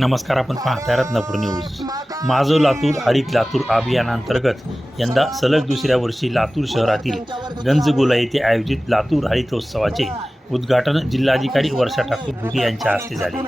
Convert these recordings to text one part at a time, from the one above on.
नमस्कार आपण पाहताय रत्नापूर न्यूज. माझं लातूर हरित लातूर अभियानांतर्गत यंदा सलग दुसऱ्या वर्षी लातूर शहरातील गंजगोला येथे आयोजित लातूर हरितोत्सवाचे उद्घाटन जिल्हाधिकारी वर्षा ठाकूर भुगे यांच्या हस्ते झाले.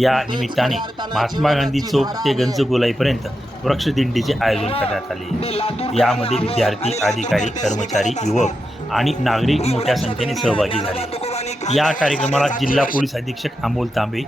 या निमित्ताने महात्मा गांधी चौक ते गंजगोलाईपर्यंत वृक्षदिंडीचे आयोजन करण्यात आले. यामध्ये विद्यार्थी अधिकारी कर्मचारी युवक आणि नागरिक मोठ्या संख्येने सहभागी झाले. या कार्यक्रमाला जिल्हा पोलीस अधीक्षक अमोल तांबे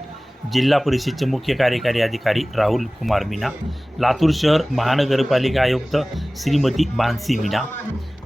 जिल्हा परिषदेचे मुख्य कार्यकारी अधिकारी राहुल कुमार मीना लातूर शहर महानगरपालिका आयुक्त श्रीमती मानसी मीना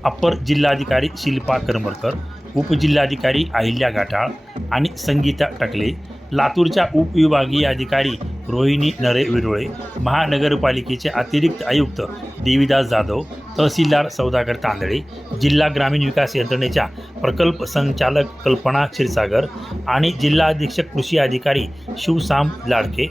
अप्पर जिल्हाधिकारी शिल्पा करमरकर उपजिल्हाधिकारी अहिल्या गाठाळ आणि संगीता टकले लातूरच्या उपविभागीय अधिकारी रोहिणी नरे विरोळे महानगरपालिकेचे अतिरिक्त आयुक्त देवीदास जाधव तहसीलदार सौदागर तांदळे जिल्हा ग्रामीण विकास यंत्रणेच्या प्रकल्प संचालक कल्पना क्षीरसागर आणि जिल्हा अधीक्षक कृषी अधिकारी शिवसाम लाडके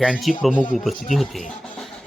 यांची प्रमुख उपस्थिती होती.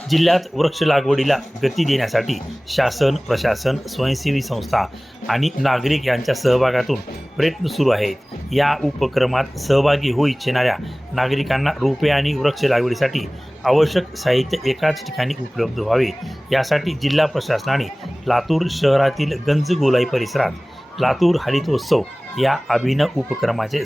जिल्ह्यात वृक्ष लागवडीला गती देण्यासाठी शासन प्रशासन स्वयंसेवी संस्था आणि नागरिक यांच्या सहभागातून प्रयत्न सुरू आहेत. या उपक्रमात सहभागी होऊ इच्छिणाऱ्या नागरिकांना रोपे आणि वृक्ष लागवडीसाठी आवश्यक साहित्य एकाच ठिकाणी उपलब्ध व्हावे. यासाठी जिल्हा प्रशासनाने लातूर शहरातील गंजगोलाई परिसरात लातूर हरितोत्सव या अभिनव उपक्रमाचे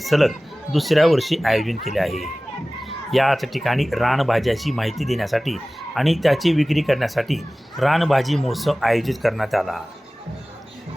सलग दुसऱ्या वर्षी आयोजन केले आहे. याच ठिकाणी रानभाज्याची माहिती देण्यासाठी आणि त्याची विक्री करण्यासाठी रानभाजी महोत्सव आयोजित करण्यात आला.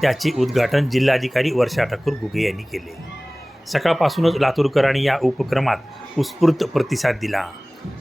त्याचे उद्घाटन जिल्हाधिकारी वर्षा ठाकूर गुगे यांनी केले. सकाळपासूनच लातूरकरांनी या उपक्रमात उत्स्फूर्त प्रतिसाद दिला.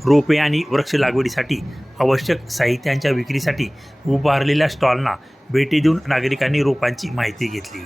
रोपे आणि वृक्ष लागवडीसाठी आवश्यक साहित्यांच्या विक्रीसाठी उभारलेल्या स्टॉलना भेटी देऊन नागरिकांनी रोपांची माहिती घेतली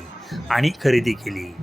आणि खरेदी केली.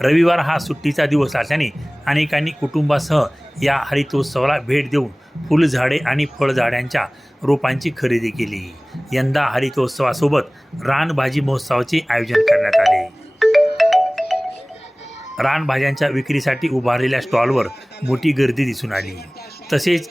रविवार हा सुट्टीचा दिवस असल्याने अनेकांनी कुटुंबासह या हरितोत्सवाला भेट देऊन फुलझाडे आणि फळझाडांच्या रोपांची खरेदी केली. यंदा हरितोत्सवासोबत रानभाजी महोत्सवाचे आयोजन करण्यात आले. रानभाज्यांच्या विक्रीसाठी उभारलेल्या स्टॉलवर मोठी गर्दी दिसून आली. तसेच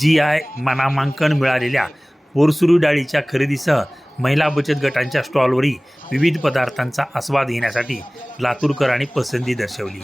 जी आय नामांकन मिळालेल्या बोरसुरू डाळीच्या खरेदीसह महिला बचत गटांच्या स्टॉलवरही विविध पदार्थांचा आस्वाद घेण्यासाठी लातूरकरांनी पसंती दर्शवली.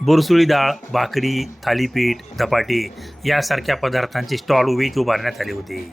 बोरसुळी डाळ भाकरी थालीपीठ धपाटे यासारख्या पदार्थांचे स्टॉल उभेत उभारण्यात आले होते.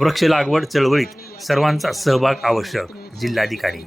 वृक्ष लागवड चळवळीत सर्वांचा सहभाग आवश्यक जिल्हाधिकारी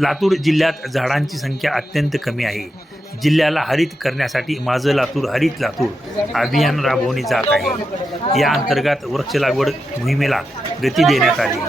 लातूर जिल्ह्यात झाडांची संख्या अत्यंत कमी आहे. जिल्ह्याला हरित करण्यासाठी माझं लातूर हरित लातूर अभियान राबवणे जात आहे. या अंतर्गत वृक्ष लागवड मोहिमेला गती देण्यात आली.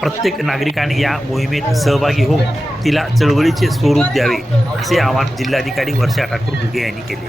प्रत्येक नागरिकाने या मोहिमेत सहभागी होऊन तिला चळवळीचे स्वरूप द्यावे असे आवाहन जिल्हाधिकारी वर्षा ठाकूर घुगे यांनी केले.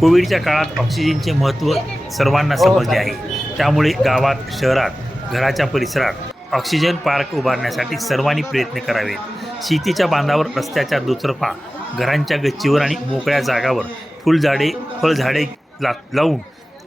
कोविडच्या काळात ऑक्सिजनचे महत्त्व सर्वांना समजले आहे. त्यामुळे गावात शहरात घराच्या परिसरात ऑक्सिजन पार्क उभारण्यासाठी सर्वांनी प्रयत्न करावेत. शेतीच्या बांधावर रस्त्याच्या दुतर्फा घरांच्या गच्चीवर आणि मोकळ्या जागावर फुलझाडे फळझाडे ला लावून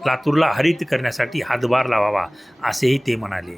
लातूरला हरित करण्यासाठी हातभार लावावा असेही ते म्हणाले.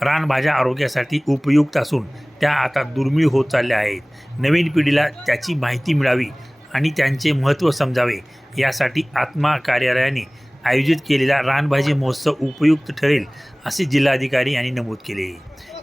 रानभाज्या आरोग्यासाठी उपयुक्त असून त्या आता दुर्मिळ होत चालल्या आहेत. नवीन पिढीला त्याची माहिती मिळावी आणि त्यांचे महत्त्व समजावे यासाठी आत्मा कार्यालयाने आयोजित केलेला रानभाजी महोत्सव उपयुक्त ठरेल असे जिल्हाधिकारी यांनी नमूद केले.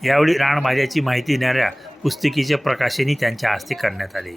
यावेळी रानभाज्याची माहिती देणाऱ्या पुस्तिकेचे प्रकाशनही त्यांच्या हस्ते करण्यात आले.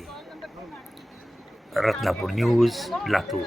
रत्नापूर न्यूज लातूर.